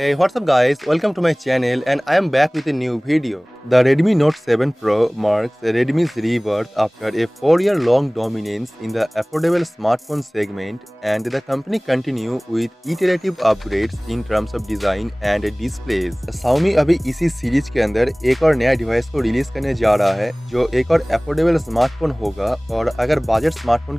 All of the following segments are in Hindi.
Hey what's up guys welcome to my channel and I am back with a new video. The Redmi Note 7 Pro marks Redmi's rebirth after a 4-year long dominance in the affordable smartphone segment and the company continue with iterative upgrades in terms of design and displays. Xiaomi अभी इसी सीरीज़ के अंदर एक और नया डिवाइस को रिलीज़ करने जा रहा है जो एक और अफोर्डेबल स्मार्टफ़ोन होगा और अगर बजट स्मार्टफ़ोन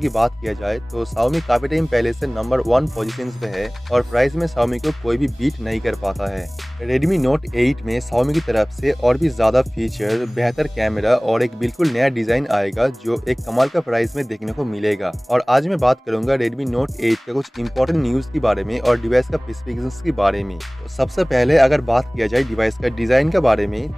की बात किया जाए तो Xiaomi काफ़ी टाइम पहले से नंबर वन पोजीशन पे है और प्राइस में Xiaomi को कोई भी बीट नहीं कर पाता है Redmi Note 8 में Xiaomi की तरफ़ से और भी ज़्यादा फीचर बेहतर कैमरा और एक बिल्कुल नया डिज़ाइन आएगा जो एक कमाल का प्राइस में देखने को मिलेगा। और आज मैं बात करूँगा Redmi Note 8 का कुछ इंपॉर्टेंट न्यूज़ के बारे में और डिवाइस का स्पेसिफिकेशंस के बारे में। तो सबसे पहले अगर बात किया जाए डिवाइस का डिज़ाइन के बारे में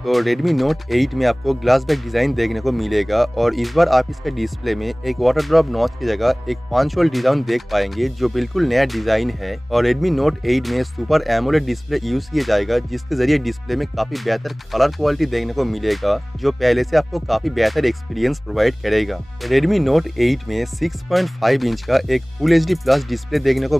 तो Redmi Note 8 में आपको ग्लास बैक डिज़ाइन देखने को मिलेगा और इस बार आप इसका डिस्प्ले में एक वाटर ड्रॉप नॉच की जगह एक पाँच डिज़ाइन देख पाएँगे, जो बिल्कुल नया डिज़ाइन है। और Redmi Note 8 में सुपर एमोलेड डिस्प्ले यूज़ किया जाएगा, जिसके ज़रिए डिस्प्ले में काफ़ी बेहतर कलर क्वालिटी देखने को मिलेगा, जो पहले से आपको काफ़ी बेहतर एक्सपीरियंस प्रोवाइड करेगा। Redmi Note 8 में 6.5 इंच का एक फुल एचडी प्लस डिस्प्ले देखने को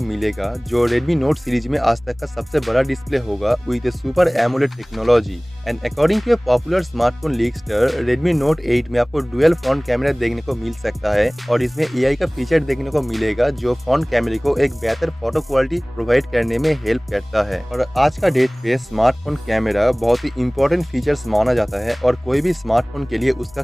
मिलेगा, जो Redmi Note सीरीज़ में आज तक का सबसे बड़ा डिस्प्ले होगा with super AMOLED technology and according to a popular smartphone leakster Redmi Note 8 में आपको डुअल फ्रंट कैमरा देखने को मिल सकता है और इसमें एआई का फीचर देखने को मिलेगा, जो फ्रंट कैमरे को एक बेहतर फ़ोटो क्वालिटी प्रोवाइड करने में हेल्प करता है। और आज का डेट पे स्मार्टफ़ोन कैमरा बहुत ही इंपॉर्टेंट फीचर्स माना जाता है और कोई भी स्मार्टफ़ोन के लिए उसका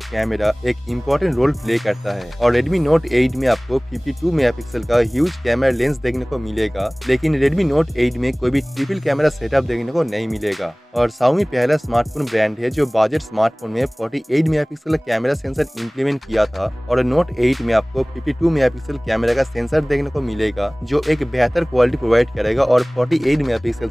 कैमरा एक इम्पोर्टेंट रोल प्ले करता है। और Redmi Note 8 में आपको 52 मेगापिक्सल का ह्यूज कैमरा लेंस देखने को मिलेगा, लेकिन Redmi Note 8 में कोई भी ट्रिपल कैमरा सेटअप देखने को नहीं मिलेगा। और Xiaomi पहला स्मार्टफ़ोन ब्रांड है जो बजट स्मार्टफ़ोन में 48 मेगापिक्सल का कैमरा सेंसर इंप्लीमेंट किया था, और नोट 8 में आपको 52 मेगापिक्सल कैमरा का सेंसर देखने को मिलेगा, जो एक बेहतर क्वालिटी प्रोवाइड करेगा और 48 मेगापिक्सल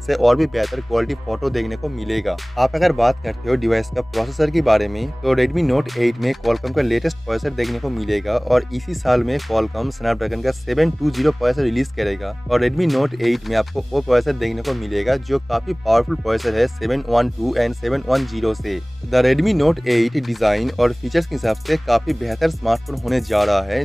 से और भी बेहतर क्वालिटी फ़ोटो देखने को मिलेगा। आप अगर बात करते हो डिवाइस का प्रोसेसर के बारे में तो Redmi Note 8 में Qualcomm का लेटेस्ट प्रोसेसर देखने को मिलेगा और इसी साल में Qualcomm Snapdragon का 720 प्रोसेसर रिलीज़ करेगा और Redmi Note 8 में आपको वो प्रोसेसर देखने को मिलेगा जो काफ़ी पावरफुल प्रोसेसर है 712 एंड 710 से। द Redmi Note 8 डिज़ाइन और फीचर्स के हिसाब से काफ़ी बेहतर स्मार्टफ़ोन होने जा रहा है,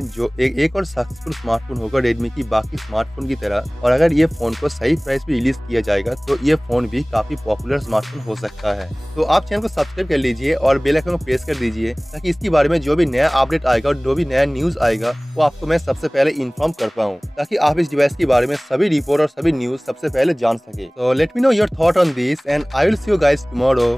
जो एक एक और सक्सेसफुल स्मार्टफ़ोन होगा Redmi की बाकी स्मार्टफ़ोन की तरह और अगर ये फ़ोन को सही प्राइस पे रिलीज़ किया जाएगा तो ये फ़ोन भी काफ़ी पॉपुलर स्मार्टफ़ोन हो सकता है। तो आप चैनल को सब्सक्राइब कर लीजिए और बेल आइकन को प्रेस कर दीजिए ताकि इसके बारे में जो भी नया अपडेट आएगा और जो भी नया न्यूज़ आएगा, वो आपको मैं सबसे पहले इन्फॉर्म कर पाऊँ। ताकि आप इस डिवाइस के बारे में सभी रिपोर्ट और सभी न्यूज़ सबसे पहले जान सके। तो let me know your thought on this and I will see you guys tomorrow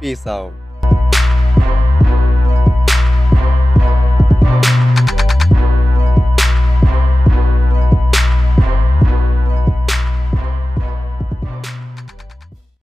peace out